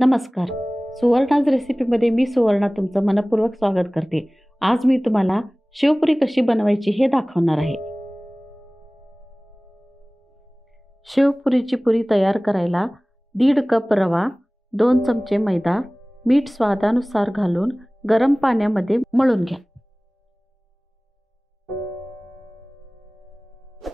नमस्कार. सुवर्णाज रेसिपीमध्ये मी सुवर्णा तुमचं मनपूर्वक स्वागत करते. आज मी तुम्हाला शेवपुरी कशी बनवायची हे दाखवणार आहे. शेवपुरीची पुरी तयार करायला दीड कप रवा दोन चमचे मैदा मीठ स्वादानुसार घालून गरम पाण्यामध्ये मळून घ्या.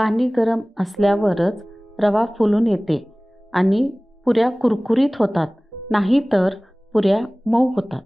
पाणी गरम असल्यावरच रवा फुलून येते आणि पुऱ्या कुरकुरीत होतात नाहीतर पुऱ्या मऊ होतात.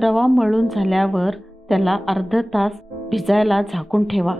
रवा मळून झाल्यावर त्याला अर्ध तास भिजायला झाकून ठेवा.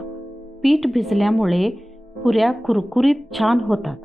पीठ भिजल्यामुळे पुऱ्या कुरकुरीत छान होतात.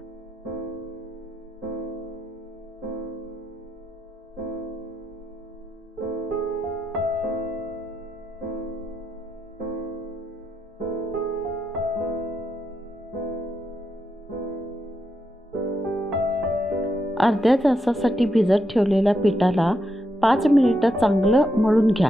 अर्ध्या तासासाठी भिजत ठेवलेल्या पिठाला पाच मिनिटं चांगलं मळून घ्या.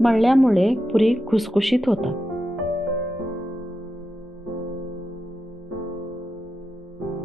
मळल्यामुळे पुरी खुसखुशीत होतात.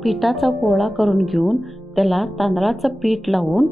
पिठाचा गोळा करून घेऊन त्याला तांदळाचं पीठ लावून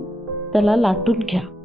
त्याला लाटून घ्या.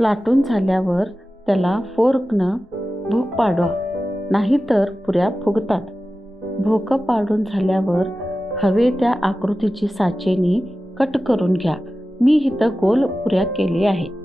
लाटून झाल्यावर त्याला फोर्कनं भोक पाडवा नाहीतर पुऱ्या फुगतात. भोकं पाडून झाल्यावर हवे त्या आकृतीची साचेनी कट करून घ्या. मी इथं गोल पुऱ्या केली आहे.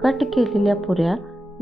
कट केलेल्या पुऱ्या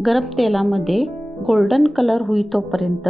गरम तेलामध्ये गोल्डन कलर होईतोपर्यंत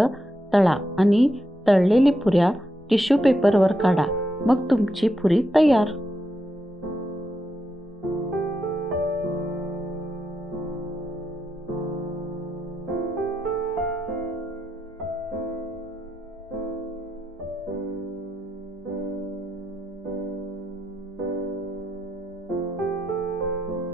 तळा आणि तळलेली पुऱ्या टिश्यू पेपरवर काढा. मग तुमची पुरी तयार.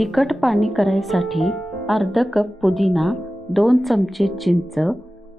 तिखट पाणी करायसाठी अर्ध कप पुदिना दोन चमचे चिंच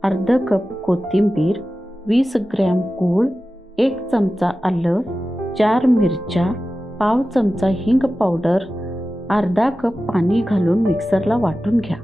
अर्ध कप कोथिंबीर वीस ग्रॅम गूळ एक चमचा आलं चार मिरच्या पाव चमचा हिंग पावडर अर्धा कप पाणी घालून मिक्सरला वाटून घ्या.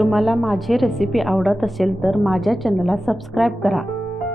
तुम्हाला माझी रेसिपी आवडत असेल तर माझ्या चॅनलला सबस्क्राईब करा.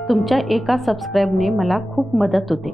तुमच्या एका सबस्क्राईबने मला खूप मदत होते.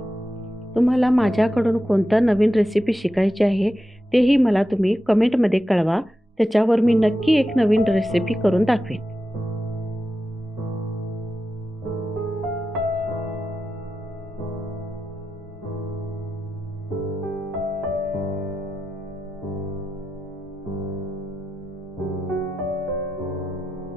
तुम्हाला माझ्याकडून कोणतं नवीन रेसिपी शिकायची आहे तेही मला तुम्ही कमेंटमध्ये कळवा. त्याच्यावर मी नक्की एक नवीन रेसिपी करून दाखवेन.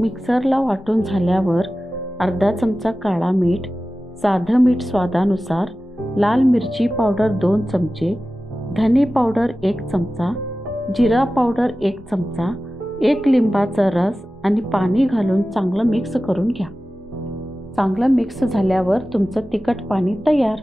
मिक्सरला वाटून झाल्यावर अर्धा चमचा काळा मीठ साधं मीठ स्वादानुसार लाल मिरची पावडर दोन चमचे धने पावडर एक चमचा जिरा पावडर एक चमचा एक लिंबाचा रस आणि पाणी घालून चांगलं मिक्स करून घ्या. चांगलं मिक्स झाल्यावर तुमचं तिखट पाणी तयार.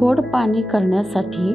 गोड पाणी करण्यासाठी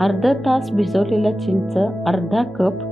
अर्धा तास भिजवलेला चिंच अर्धा कप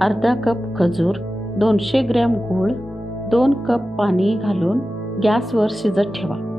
अर्धा कप खजूर दोनशे ग्रॅम गूळ दोन कप पाणी घालून गॅसवर शिजत ठेवा.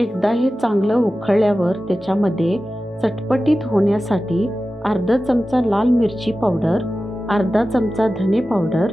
एकदा हे चांगलं उखळल्यावर त्याच्यामध्ये चटपटीत होण्यासाठी अर्धा चमचा लाल मिरची पावडर अर्धा चमचा धने पावडर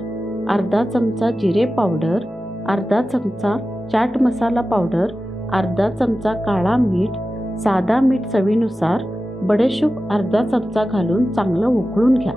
अर्धा चमचा जिरे पावडर अर्धा चमचा चाट मसाला पावडर अर्धा चमचा काळा मीठ साधा मीठ चवीनुसार बडेशूप अर्धा चमचा घालून चांगलं उकळून घ्या.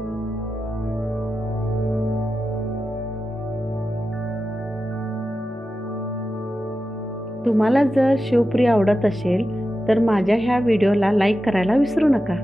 तुम्हाला जर शिवपुरी आवडत असेल तर माझ्या ह्या व्हिडिओला लाईक करायला विसरू नका.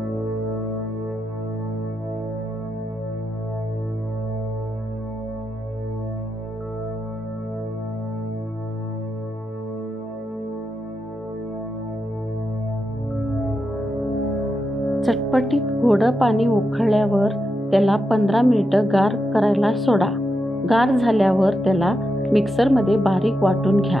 चटपटीत घोडं पाणी उखळल्यावर त्याला पंधरा मिनिटं गार करायला सोडा. गार झाल्यावर त्याला मिक्सरमध्ये बारीक वाटून घ्या.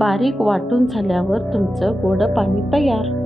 बारीक वाटून झाल्यावर तुमचं गोडं पाणी तयार.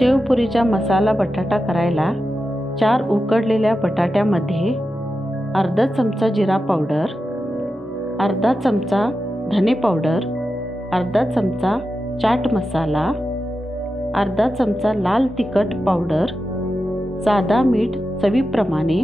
शेवपुरीचा मसाला बटाटा करायला चार उकडलेल्या बटाट्यामध्ये अर्धा चमचा जिरा पावडर अर्धा चमचा धने पावडर अर्धा चमचा चाट मसाला अर्धा चमचा लाल तिखट पावडर साधा मीठ चवीप्रमाणे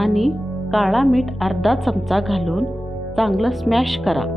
आणि काळा मीठ अर्धा चमचा घालून चांगलं स्मॅश करा.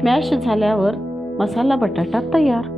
स्मॅश झाल्यावर मसाला बटाटा तयार.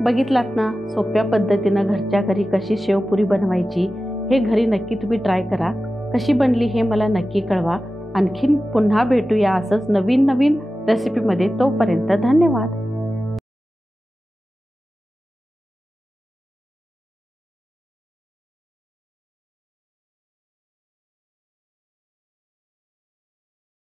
बघितलात ना सोप्या पद्धतीनं घरच्या घरी कशी शेवपुरी बनवायची हे घरी नक्की तुम्ही ट्राय करा. कशी बनली हे मला नक्की कळवा. आणखीन पुन्हा भेटूया असंच नवीन नवीन रेसिपीमध्ये तोपर्यंत धन्यवाद.